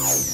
out.